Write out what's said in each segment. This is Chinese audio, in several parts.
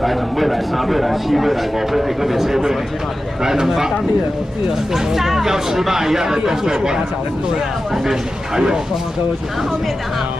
来，两尾来，三尾来，四尾来，五尾，一个没四尾。来，两百。当地人，我记得很多。要吃吧一样的动作关。后面还有。然后后面的哈。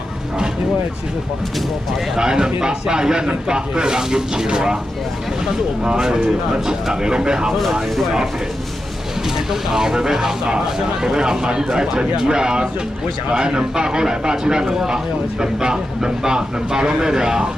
因为其实很多华侨。来，两百，八一两百，对，人饮酒啊。哎，我们大家拢要行来，你搞骗。啊，无要行啊，无要行啊，你就爱整鱼啊，来两百块来百，其他两百，两百，两百，两百拢咩了？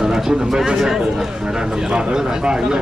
来来，这两百块钱对了，来来两百，都是两百一样，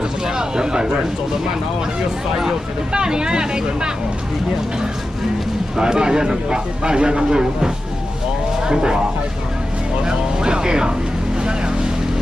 两百块。走得慢，然后又塞又。一百年啊，没一百。来百一两百，百一咁多。中国啊？哦，这件啊？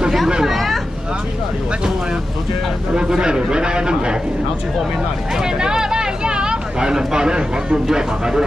这件贵吗？来中啊！直接那个那个回来门口，然后去后面那里。来两百一啊！来两百咧，我中间嘛，开啲咯。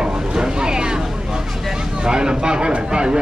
来两百块两百一，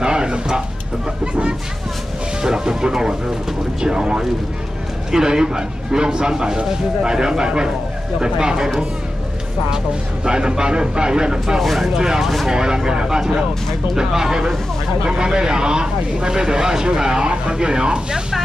然后两百两百。对了，分分到我那我的脚啊，一人一盘，不用三百的，买两百块，两百块多。来两百六，百一两百块来，最后从五个两百七啦，两百块都，总共咩量啊？总共咩条啊？收来啊？分几两？两百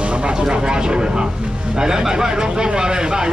啊！两百七啦，花球的哈。来两百块，都中华的，百一。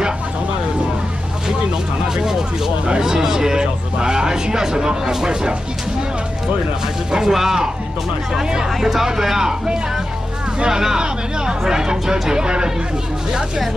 亲近农场那边过去的话，来谢谢。来还需要什么？赶快讲。所以呢，还是中午啊。东那里要找谁啊？不然呢？过来中秋节快乐！小卷，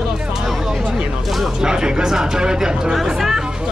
小卷跟上，这位店，这位店。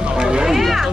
好，有鱼啊！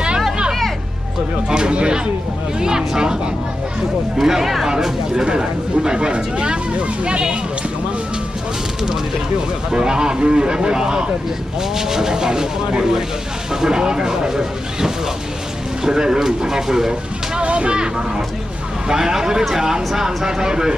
来。这没有超鱼片，长长，有样把的，几来来，五百块。没有去。有吗？这种你的鱼我没有看到。有了哈，有有了哈。哦。把的，好鱼，他过来啊，没有在这。现在有鱼超贵哦。那我买。来啊！这边讲红沙，红沙超贵。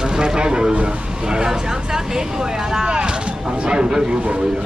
红沙超贵啊！来啊！红沙几贵啊啦？红沙有得有贵啊！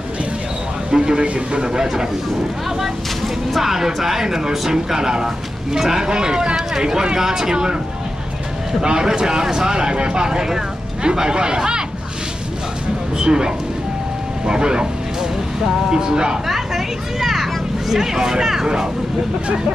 你叫你根本就不爱差别。早就知影两个心结啦，唔知讲会会冤家亲啊。那要吃红沙来五百块，五百块来。是吧？宝贝哦。一只啊？来，可能一只啊。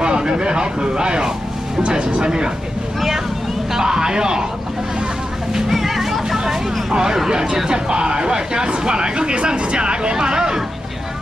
哇，妹妹好可爱哦。你这是什么啊？白哦！哎呦，你啊，直接白来，我惊死我来，佮加送一只来五百了，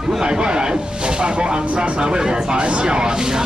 五百块来，五百块红沙三尾五百笑啊你啊！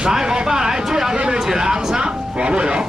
来五百来，最后你买一个红沙，五尾哦。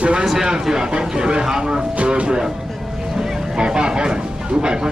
这款这样子啊，讲起来行啊，多些啊，五百块来，五百块，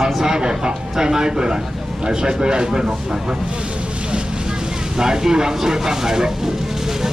红沙五百，再买一对来，来帅哥要一份哦，来块。来，帝王蟹放来了。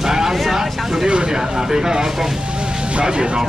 来，安沙，这里有俩，那边个老公，小姐哦。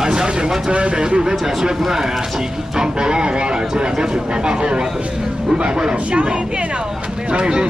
来，小姐，我这边你要吃小可爱啊，是全部拢我来，这两边全五百块我，五百块老四百。香芋片哦，香芋片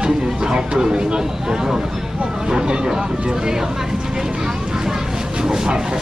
今年超贵了，有没有？昨天有，今天没有。五百块，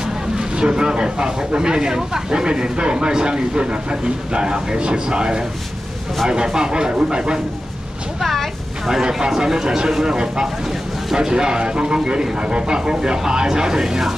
小可爱五百块。我每年我每年都有卖香芋片的，看你来行的食材的。来，五百块来，五百块。五百。来五百，三一只小妹五百，小姐啊，来通通给你，来五百，公表大小姐呀，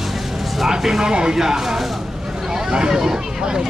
来冰都可以啊，来，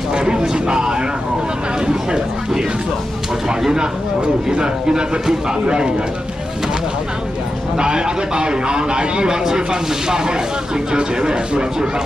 哦，你不是大啦，哦，好甜，我带囡仔，我有囡仔，囡仔个天白可以啊，来阿个包鱼哦，来帝王蟹饭两百块，中秋节味帝王蟹饭，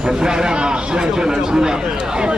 很漂亮啊，这样就能吃了，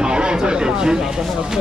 烤肉这点心，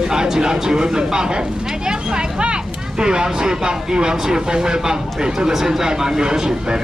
来几篮几份两百块，来两百块。帝王蟹棒，帝王蟹风味棒，哎，这个现在蛮流行的呢。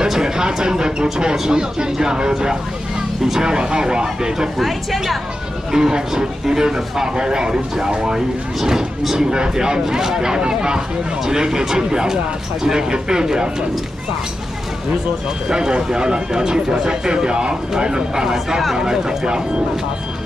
而且它真的不错吃，金价好价。以前我到我北中贵。一千的。你放心，两百块我有你吃欢喜，是是五条，是条两百，一个给七条，一个给八条。再五条、六条、七条、再八条，来两百，来九条，来十条。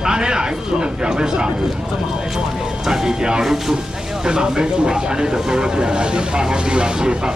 安尼来，这两条要上，十二条你煮。这慢慢煮啊，安尼就多起来，来两百块帝王蟹棒，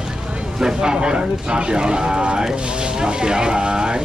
两百块来，三条来，六条来，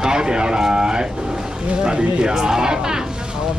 九条来，十二条，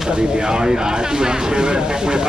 十二条伊来，帝王蟹味风味棒，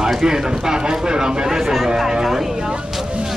来这两百块个人买得着无？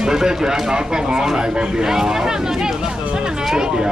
买得着来搞讲哦，来五条，七条，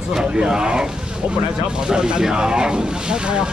十条。我本来想要跑这个单条，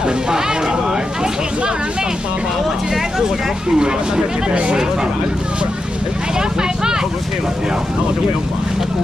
很大过来，三八八，我起来，我起来，来两百块。条，然后我就不用买。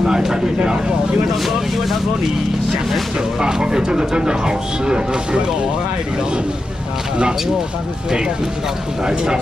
来，再一条。因为他说，因为他说你想很久了。大，OK，这个真的好吃哦，这个。我爱你喽。来，给，来上，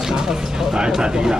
来再一来。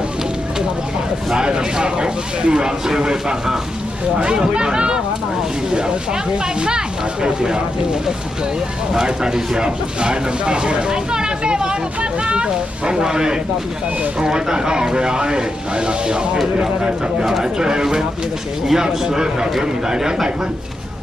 来，两大口，帝王切会饭哈。来，两百块。来，这条。来，再一条。来，两大口。讲话嘞，讲话带好后边哎，来六条、八条、来十条，来最后一样十二条给你来两百块。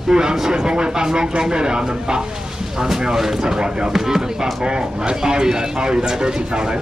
帝王蟹风味半笼装备两两百，三秒嘞十万条，给你两百块。来包一来，包一来买几条来？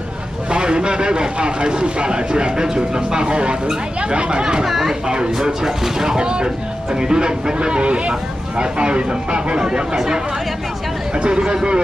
鲍鱼卖买五百开四百来吃，买就两百块换成两百块来，我们鲍鱼好吃，而且红鲜，等于你都唔免再买啊。来鲍鱼两百块来两百块。啊，这你该说了。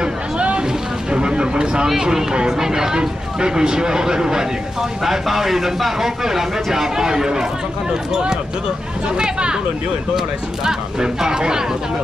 我们两分三寸五，弄下去，每贵少好去欢迎。来鲍鱼两百块个人要吃鲍鱼哦。看得错，这个很多人留言都要来新打港。两百块，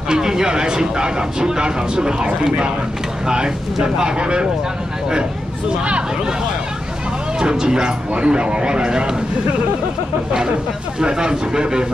一定要来新打港，新打港是个好地方。来，两百块的，哎，是吗？有那么快哦？趁机啊，我你来，我我来啊。来，来到是要卖吗？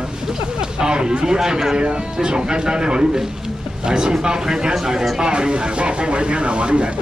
鲍鱼你爱卖啊，这上简单的，给你卖。来四包开天来个包厉害，我讲为天来我你来。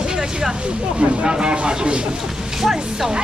七个七个。嗯，刚刚拍手。换手嘛。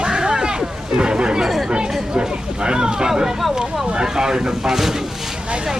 对对对对，来两包的。来包两包的。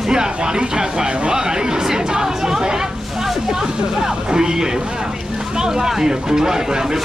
你啊，话你开快，我来你现场直播。开的。你啊，开外国人要看。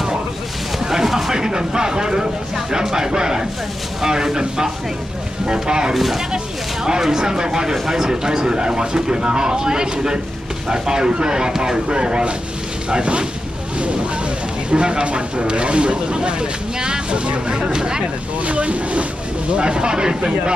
来包两百块的，两百块来，包两包，我包你来。包以上的话就开始开始来往这边了哈，吃的吃的，来包一个我包一个我来，来，其他干完做了，你有？来包一份吧，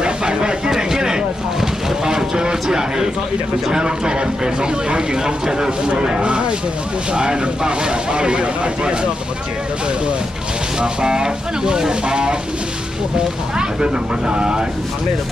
两百块，进来进来，包做吃嘿，请拢做方便，拢都已经拢切到熟了啊，来两百块来包一两百块，啊包，包。来边两份来，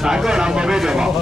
来个两份咩就好。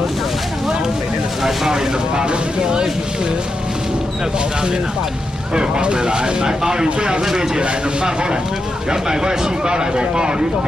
来包鱼两包咯。二包的来，来包鱼最好这边起来两百块来，两百块四包来五包你看。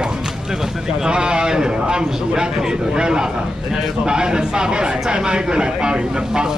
哎呦，暗时啊，铁的要辣啊！来两百块来，再卖一个来包鱼两包。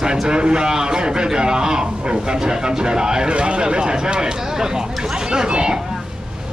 在这有啊，拢有变掉了哈。哦，感谢感谢来，好啊，再来请请位。热狗，热狗。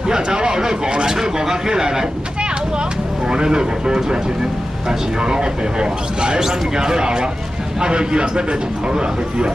你要找我有热狗来，热狗刚起来来。这样有无？我那热狗多少钱呢？但是我拢我备好啊。来，咱物件好啊。啊，飞机啊，这边头好啊，飞机啊。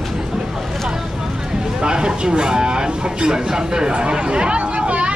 来，福州湾，福州湾三队来，福州湾。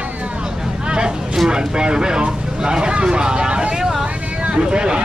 福州湾多有咩哦？来，福州湾。福州湾。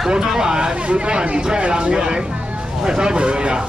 福州湾，福州湾，你这人嘅，快走无去啊？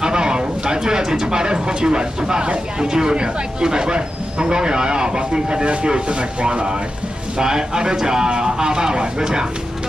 阿爸王，来最后一百块福州丸，一百块福州丸呀，一百块，通通也来哦，把店开点叫真来看来。来，阿要吃阿爸丸，要吃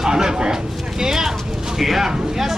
阿乐果。鸡啊，鸡啊，鸡啊，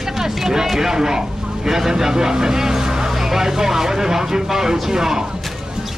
鸡啊有哦，鸡啊真正多啊。我来讲啊，我这黄金鲍鱼翅哦，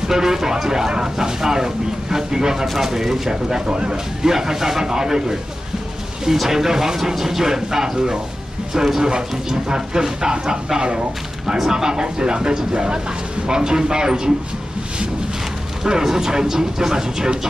都愈大只啊，长大了比较比我较早买起来都较大的。你也看早把搞买过，以前的黄金鸡就很大只哦。这一次黄金鸡它更大长大了哦，来三百公这两倍几条？黄金鲍鱼鸡，这也是全鸡，这嘛是全鸡，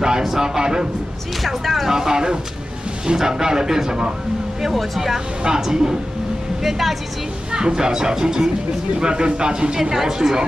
来三百六。鸡长大了。三百六，鸡长大了变什么？变火鸡啊。大鸡。变大鸡鸡。不叫小鸡鸡，一般变大鸡鸡多水哦。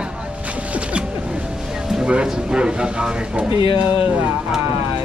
有没有直播？你看刚刚那个。有啊。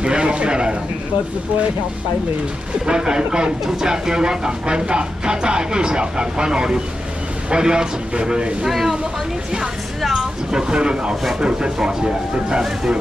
给我落下来了。我直播要摆你。我甲伊讲，这只叫我同款价，较早的介绍同款哦你。我了钱对不对？对啊，我们黄金鸡好吃哦。不可能后头都有这大起来，这菜唔对。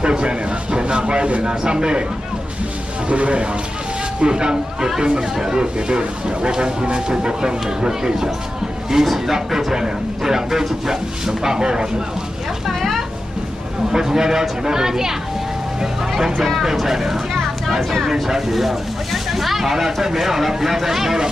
够钱了，钱拿快一点啊，上面，对不对啊？一当给冰两条，又给冰两条。我讲今天这个灯每个计价，伊是咱八千两，这两百一只，两百块我两百啊。我今天要请那个东中备菜的，来前面小姐要。好了，再没有了，不要再收了。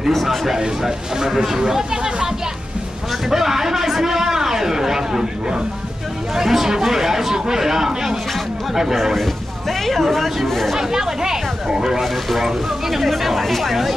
你三只也使，他们就收了。我还卖收啊！我牛啊！你输过来，收过来啊！太贵了。没有啊，收过。哦，好啊，你多。你能不能买一块而已？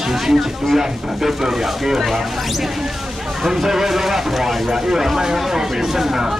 收收一堆啊，准备做两个啊。红色会弄啊坏呀，因为卖个弄袂算啊。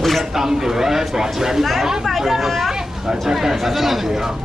我较担着啊，大车你来五百的啊，来车盖较大些啊。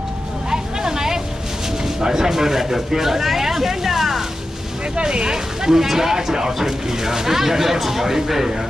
来，那两个，来上面两条街来，来一千的，在这里。规车一只后千去啊，你听了钱互你买啊。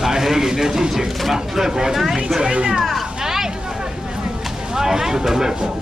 来黑银的季节，啊，热果季来一节过黑银，千的，来，好吃的热果。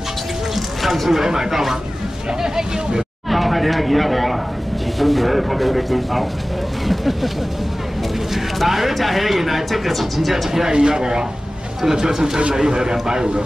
上次有买到吗？包海天鱼啊无啊，时阵就可能要几包。哪有吃黑原来？这个是真正一片鱼啊无啊，这个就是真的，一盒两百五了。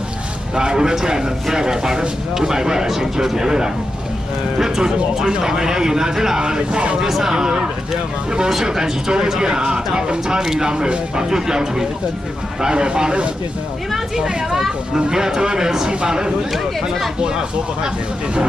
来，有要吃两片五百了，五百块来先交钱回来。这纯纯冻的黑银啊，这人啊，看有这啥啊？这无少，但是做好吃啊，炒饭炒面难的，把最标准。来五百了，柠檬鸡腿有吗？两片做一个四百了。有一点看到过，他有说过他以前有健身，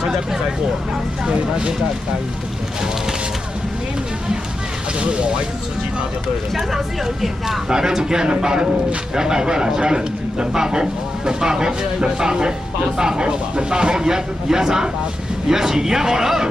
参加比赛过，对他现在在意这个。他就是我一直刺激他就对了。香肠是有一点的，来边一片两百了，两百块来家人，两百块，两百块，两百块，两百块，两百块，二二三，二四，二五了，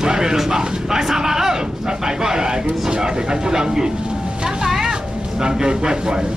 外面两百，来三百了，三百块来跟小得看这人去，三百啊，人家怪怪的，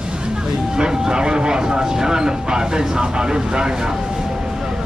拢唔知我话啥，是安两百变三百，你唔知影？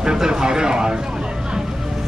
要得跑掉啊！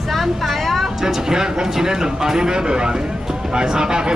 三百啊，这一片讲真的两百你买无啊？来三百块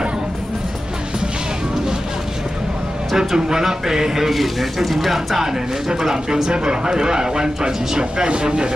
这中原啊白黑银的，这真正赞的呢，这无人冰雪无人海油啊，完全是上盖天的呢。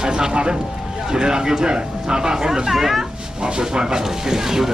来三百块，一个人加起来三百块两个，我不看八头，给你收的。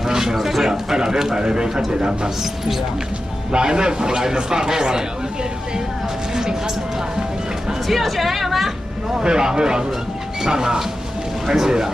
啊，没有，对啊，拜六礼拜那边较济人吧。来热火来两百块啊！鸡肉卷还有吗？会吧，会吧，会吧，上啊，开始啦。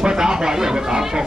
我打华也会打讲。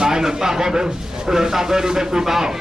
来两百块的，这个大哥你要几包？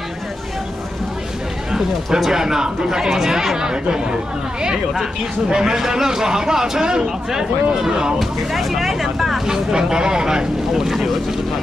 多钱呐？你看多少钱？没够没有，这第一次我们的热狗好不好吃？好吃。是啊，来起来两百，全部拢来。我女儿就是看，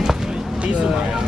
第一次买啊。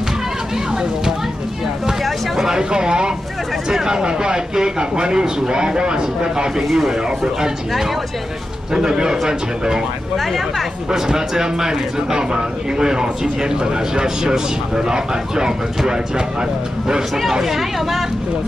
这个万一的价多聊香我来讲哦，这刚才过来加赶快历史哦，我也是在交朋友的哦，不赚钱来给我，钱，真的没有赚钱的哦。来两百，为什么要这样卖？你知道吗？因为哦，今天本来是要休息的，老板叫我们出来加班，我很不鸡肉高还有吗？这个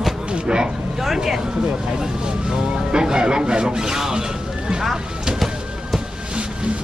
有，有人点，这个有牌子的，弄开弄开弄开，好，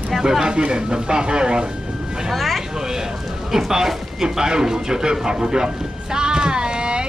两对，他百，今年两百块我来，来，一包一百五绝对跑不掉。再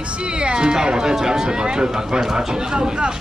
谢，知道我在讲什么就赶快拿去。够够，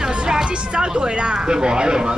老师啊，这是招腿啦，这我还有吗？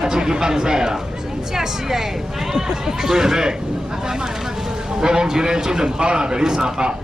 他进去放晒啦。真是诶，对不对？我讲今天，这两包啦，给你三包，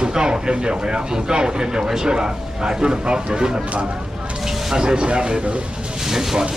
有够有天良的啊，有够有天良的小人，来这两包给你两包，那些车没得，免管的。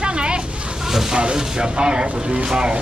上来，两包的，两包哦，不是一包哦。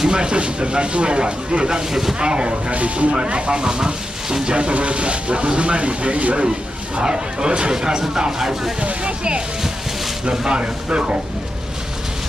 你买这是等他做完，你也当给一包哦，兄弟姊妹、爸爸妈妈，新家都会吃。我不是卖你便宜而已，而而且它是大牌子。谢谢。两百呢，热狗。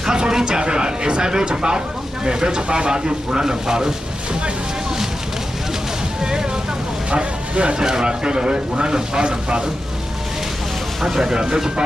他说你食过来，会使买一包，袂买一包把它有咱两包了。啊，你若食过来，加落去有咱两包两包的。啊，食过来买一包，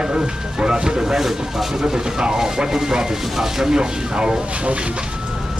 无啦，这个使卖一包，这个卖一包哦，我顶多卖一包，什么用石头咯，好吃。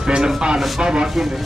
卖两包两包无要紧的，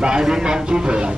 来柠檬鸡腿来。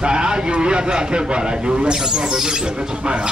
来啊，鱿鱼啊，这啊摕过来，鱿鱼啊，十多无要食，要一摆啊。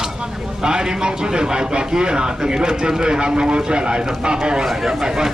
来柠檬鸡腿排大鸡啊，等于热煎对他们好食，来两百块来，两百块。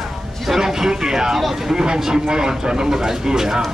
这拢起价，你放心，我完全拢不敢起的哈。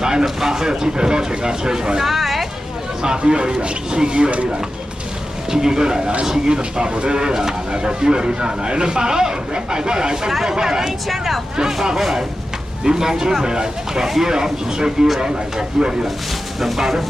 来两百块鸡腿肉全给它吹出来，来，三支互你来，四支互你来，七支过来啦，四支两百无得啦，来五支互你啦，来两百咯，两百块来，动来作快来五百跟一。千的，两百块来，柠檬鸡腿来，大鸡的哦，不是小鸡的哦，来五支互你来，两百咯。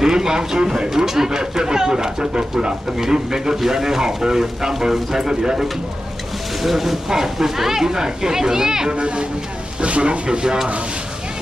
柠檬鸡腿有有的，这不啦，这不贵啦，等于你唔免搁伫安尼吼，无用干无用菜搁伫安尼。这个是靠不不，囡仔见着人，对对对，这规拢客家啊。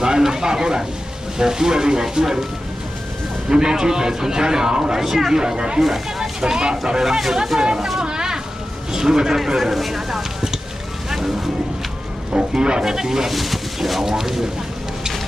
来两百块来，五支的你，五支的你。柠檬鸡腿纯家了，来四支来，五支来，两百十个人就对了啦，十个就对了啦。没拿到，五支啊，五支啊，食欢喜啊！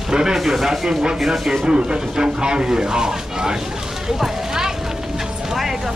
前面调查紧，我今仔加煮做一种口味的吼，来，五百，来，我一个，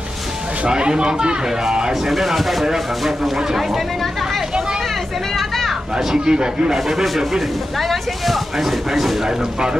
来柠檬鸡腿来，前面拿到的要赶快跟我讲来，谁。没拿到？哎，哎，谁没拿到？来，四支五支来，这边就给你。来，拿钱。给我。拍水拍水来两百的，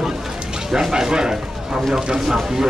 两百块来，他们要跟三支的，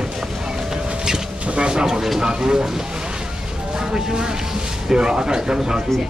我到上午的三支的。对啊，啊，再跟三支。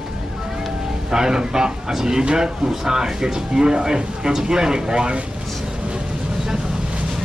来两百，还是应该有三个，加一支的，哎，加一支的另外。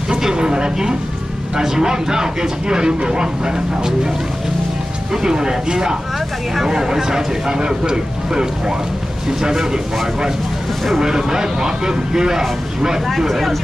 一定有五支，但是我唔知有加一支的你无，我唔知影搞你啊。一定有五支啊。啊，自己然后我小姐她会会会看，真正要另外款，迄有的就不爱看加唔加啊，唔是我对的，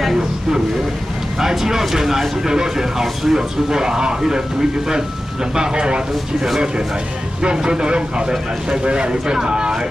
对对。来鸡肉卷来，鸡腿肉卷好吃，有吃过了哈，一人涂一份，冷饭后啊，都鸡腿肉卷来，用蒸的用烤的，来再回来一份来，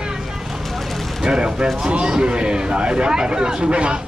要两份，谢谢，来两百个有吃过吗？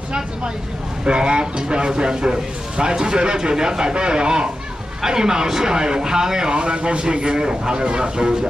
有哦，应该要这样子。来鸡腿肉卷两百多哦。啊，伊嘛有适合用烘的哦，咱公司已经用烘的，我来做一下。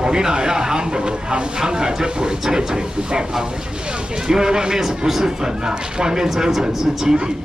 我跟你讲，要烘无烘烘起来这腿脆脆不够烘，因为外面是不是粉呐、外面这一层是鸡皮，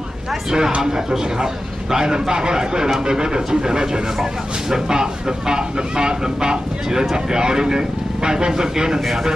所以烘起来就是好。来，两百过来，各位人买买到鸡腿肉全的无？两百，两百，两百，两百，一个十条恁的，外公再加两个啊，对。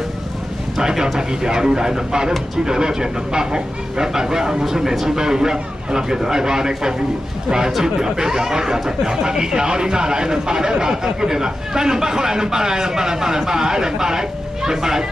十条、十二条，你来两百六，鸡腿肉全两百块，两百块，啊不是每次都一样，啊人家就爱我安尼讲你，来七条、八条、九条、十条、十二条，你哪来两百六啦？紧点啦，来两百来，两百来，两百两百两百来，两百来，两百来，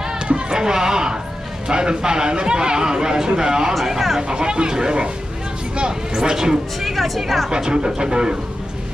懂我啊？来两百来，两百啊，来出来啊，来，来把我分起来我手，七个，七个。我手就出无用，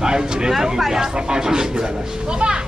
来一个十二条，我包起来起来来。我爸，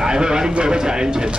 来，会把你给我加烟钱的。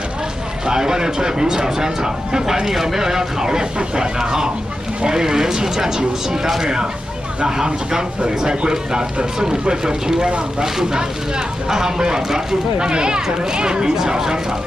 来，我的脆皮小香肠，不管你有没有要烤肉，不管啦哈。我有连续假九四天的啊，那行一天就会使过，那等四五过中秋啊。啦，不要紧啦。啊，行无啊，不要紧，那个这个脆皮小香肠，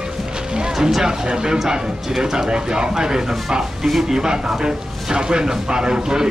真正口碑赞的，一个十五条，爱卖两百，你去迪巴那边超过两百都有可能，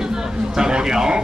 十五条，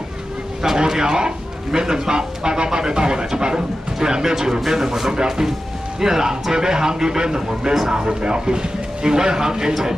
十五条。免两百，百到百八百回来一百咯。这样买就免两份都不要紧。你若人这要行，你免两份买三份不要紧。因为行烟钱，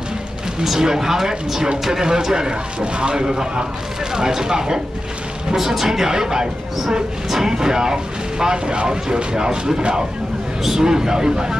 不是用行的，不是用真的好食呢，用行的去较行。来一百块，不是七条一百，是七条、八条、九条、十条、十五条一百。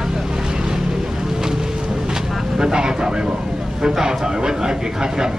要到我十个无？要到我十个，我就爱加较欠的。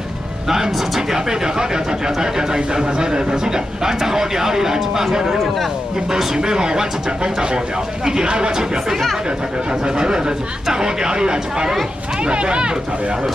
来，不是七条、八条、九条、十条、十一条、十二条、十三条、十四条，来十五条，你来一百块就有。伊无想要吼，我直接讲十五条，一定爱我七条、八条、九条、十条、十三条、十四条、十五条，你来一百块，来我好十个好，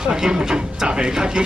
好，紧不紧，十个较紧，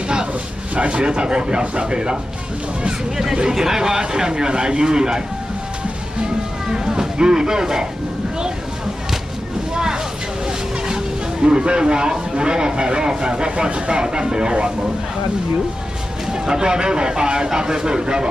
来一个十五条，十个啦。一定爱我欠命来，优惠来，优惠够无？优惠够无？有拢我开，拢我开，我看一道等袂好完无？番油，那多买五百的大杯够有知无？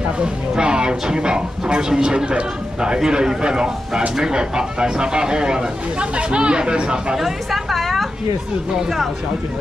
大哥没有。超轻宝，超新鲜的，来一人一份哦，来免五百，来三百好啊来，鱼要得三百，鱿鱼三百啊。夜市不知道是什么小卷的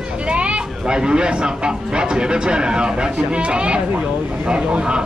鱼要三百，我姐要这样哦，不要今天早上，但是鱿鱼，早鱿鱼啊，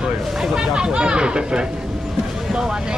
这个比较贵。对对对，多完的，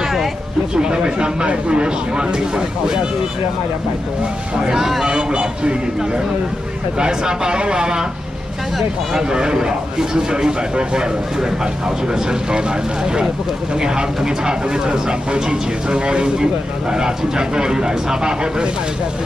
个，来，你煮都会当卖，不也喜欢宾馆，烤下去一次要卖两百多，哎，沙巴龙老醉一点的，来三百了吗？三你可以个。烤下去。那可以了，一只就一百？多块了，这个板桃，这个生头来等一下，等你行，等你炒，等你这三杯季节，这五零一，来啦，新加坡你来三百？块的，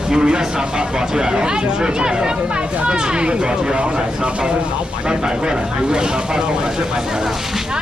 因为要三百？大只来哦，几岁起来哦，这七个大只哦，来三百，三百块来，因为三百？块来这买来啦，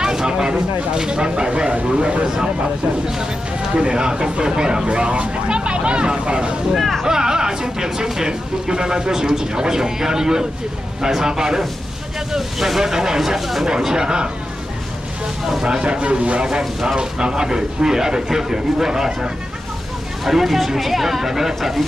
来三百，三百？块来，因为这三百，今年啊，动作快两多啊，三百。好啊好啊，先点先点，叫慢慢多收钱啊！我上惊你了，来三百了。帅哥，等我一下，等我一下哈。我知影这个有啊，我唔知人还未几个还未扣掉，你我哪会知？啊，你你收钱，我唔知要怎砸你。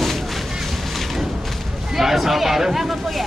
来三百了，还有个耶，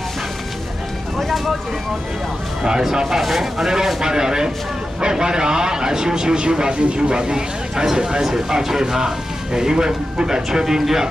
我家某一个五十哦。来三百块，安尼弄完了咧，弄完了啊，来收收收把金，收把金，开始开始，抱歉哈，因为不敢确定量，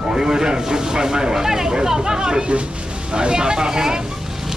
哦，因为量已经快卖完了，所以不敢确定。来三百块，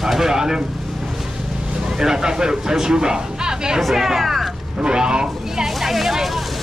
来好啊，安尼，诶，来到这才收吧，啊，别没有吧？没有啊，哦，你来打一个，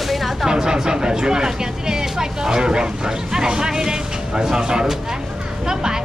都没拿到。上上上台兄我来弟，给这个帅哥，好，我唔知，啊，来拍黑的，来三百了，来，三百，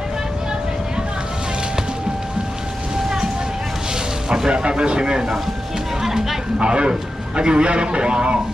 后壁到这先诶呐，好，啊牛尾仔拢无啊，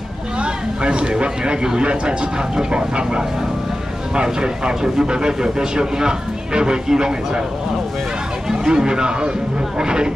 歹势，我今日牛尾仔载一趟出大趟来啊，抱歉抱歉，你无买着买小囡仔，买飞机拢会使。牛尾啊，好，OK。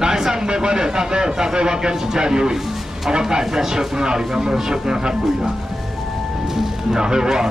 来，上尾看到大哥，大哥我拣一只牛尾，啊我带一只小囡仔，你感觉小囡仔较贵啦？你好，我好。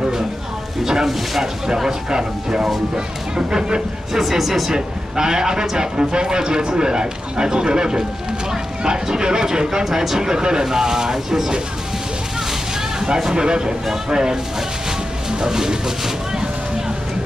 而且唔是加一条，我是加两条，你个。谢谢谢谢。来，阿妹讲普丰二节制的来，来鸡腿肉卷，来鸡腿肉卷，刚才七个客人来，谢谢。来鸡腿肉卷两份，来，小姐一份。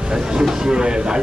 来，谢谢，来。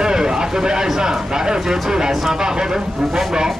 二阿哥被爱上，来二节制来三百块的普丰的哦。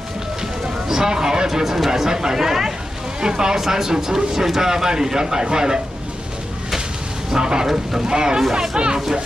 烧烤二节制来三百块，一包三十只，现在要卖你两百块了。三百的，两包而已啊，送我家。